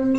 Thank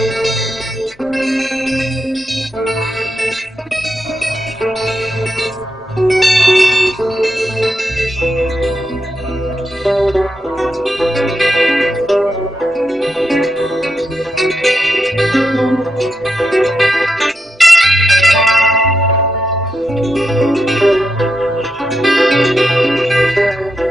you.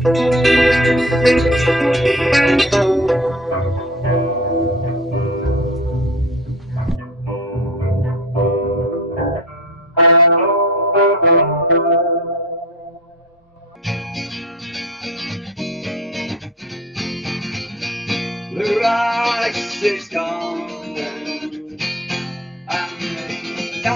The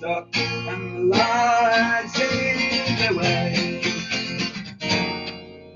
stock, and the lights in the way.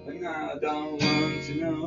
And I don't want to know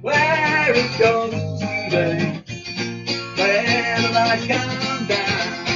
where it goes today, where the lights come down,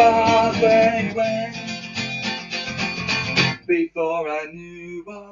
you went, before I knew I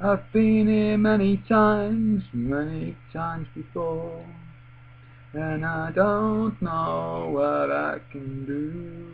I've been here many times, many times before, and I don't know what I can do.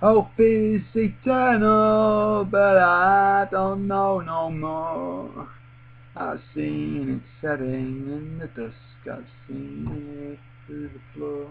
Hope is eternal, but I don't know no more. I've seen it setting in the dusk, I've seen it through the floor.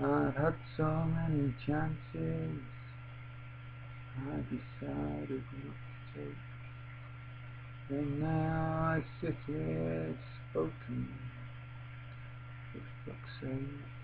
I've had so many chances. I decided not to take. And now I sit here spoken. Fuck's sake.